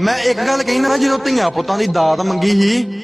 ਮੈਂ ਇੱਕ ਗੱਲ ਕਹੀ ਨਾ ਜਦੋਂ ਧੀਆਂ ਪੁੱਤਾਂ ਦੀ ਦਾਤ ਮੰਗੀ ਸੀ,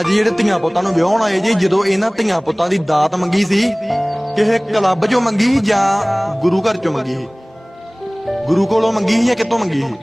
ਅੱਜ ਜਿਹੜੇ ਧੀਆਂ ਪੁੱਤਾਂ ਨੂੰ ਵਿਆਹਣ ਆਏ ਜੀ, ਜਦੋਂ ਇਹਨਾਂ ਧੀਆਂ ਪੁੱਤਾਂ ਦੀ ਦਾਤ ਮੰਗੀ ਸੀ, ਕਿਸੇ ਕਲੱਬ 'ਚੋਂ ਮੰਗੀ ਸੀ ਜਾਂ ਗੁਰੂ ਘਰ 'ਚੋਂ ਮੰਗੀ ਸੀ? ਗੁਰੂ ਕੋਲੋਂ ਮੰਗੀ ਸੀ ਜਾਂ ਕਿੱਥੋਂ ਮੰਗੀ ਸੀ?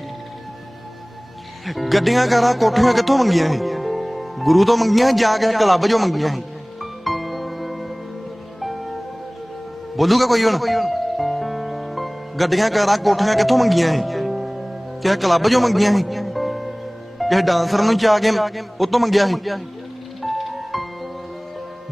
ਗੱਡੀਆਂ, ਕਾਰਾਂ, ਕੋਠੀਆਂ ਕਿੱਥੋਂ ਮੰਗੀਆਂ ਸੀ? ਗੁਰੂ ਤੋਂ ਮੰਗੀਆਂ ਜਾਂ ਕਿਸੇ ਕਲੱਬ 'ਚੋਂ ਮੰਗੀਆਂ ਸੀ? ਬੋਲੂਗਾ ਕੋਈ ਹੁਣ? ਗੱਡੀਆਂ, ਕਾਰਾਂ, ਕੋਠੀਆਂ ਕਿੱਥੋਂ ਮੰਗੀਆਂ ਸੀ? ਕਿਸੇ ਕਲੱਬ 'ਚੋਂ ਮੰਗੀਆਂ ਸੀ। ਕਿਸੇ ਡਾਂਸਰ ਨੂੰ ਚਾ ਕੇ ਉਹ ਤੋਂ ਮੰਗਿਆ ਸੀ।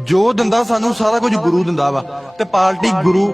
ਜੋ ਦਿੰਦਾ ਸਾਨੂੰ ਸਾਰਾ ਕੁਝ ਗੁਰੂ ਦਿੰਦਾ ਵਾ। ਤੇ ਪਾਰਟੀ ਗੁਰੂ,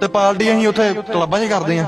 ਤੇ ਪਾਰਟੀ ਅਸੀਂ ਉੱਥੇ ਕਲੱਬਾਂ 'ਚ ਕਰਦੇ ਆ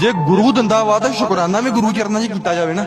ਜੇ ਗੁਰੂ ਦਿੰਦਾ ਵਾ ਤਾਂ ਸ਼ੁਕਰਾਨਾ ਵੀ ਗੁਰੂ ਚਰਨਾਂ 'ਚ ਕੀਤਾ ਜਾਵੇ ਨਾ।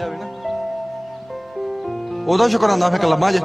ਉਹਦਾ ਸ਼ੁਕਰਾਨਾ ਫਿਰ ਕਲੱਬਾਂ 'ਚ।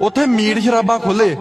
ਉੱਥੇ ਮੀਟ ਸ਼ਰਾਬਾਂ ਖੋਲੇ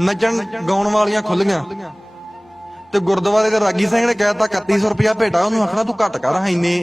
ਨੱਚਣ ਗਾਉਣ ਵਾਲੀਆਂ ਖੁੱਲੀਆਂ ਤੇ ਗੁਰਦੁਆਰੇ ਦੇ ਰਾਗੀ ਸਿੰਘ ਨੇ ਕਹਿਤਾ 3100 ਰੁਪਇਆ ਭੇਟਾ, ਉਹਨੂੰ ਆਖਣਾ ਤੂੰ ਘੱਟ ਕਰ ਇੰਨੇ,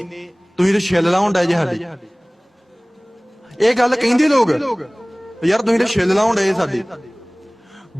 ਤੁਸੀਂ ਤੇ ਛਿੱਲ ਲਾਉਣ ਡਏ ਜੇ ਸਾਡੀ। ਇਹ ਗੱਲ ਕਹਿੰਦੇ ਲੋਕ, ਯਾਰ ਤੁਸੀਂ ਤੇ ਛਿੱਲ ਲਾਉਣ ਡਏ ਸਾਡੀ।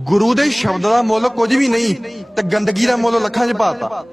ਗੁਰੂ ਦੇ ਸ਼ਬਦ ਦਾ ਮੁੱਲ ਕੁਝ ਵੀ ਨਹੀਂ ਤੇ ਗੰਦਗੀ ਦਾ ਮੁੱਲ ਲੱਖਾਂ 'ਚ ਪਾਤਾ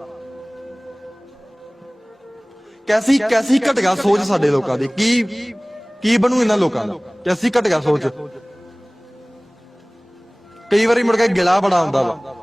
ਕੈਸੀ ਕੈਸੀ ਘਟਗਾ ਸੋਚ ਸਾਡੇ ਲੋਕਾਂ ਦੀ? ਕੀ ਕੀ ਬਣੂ ਇਹਨਾਂ ਲੋਕਾਂ ਦਾ? ਕੈਸੀ ਘਟਗਾ ਸੋਚ? ਕਈ ਵਾਰੀ ਮੁੜ ਕੇ ਗਿਲਾ ਬੜਾ ਆਉਂਦਾ ਵਾ।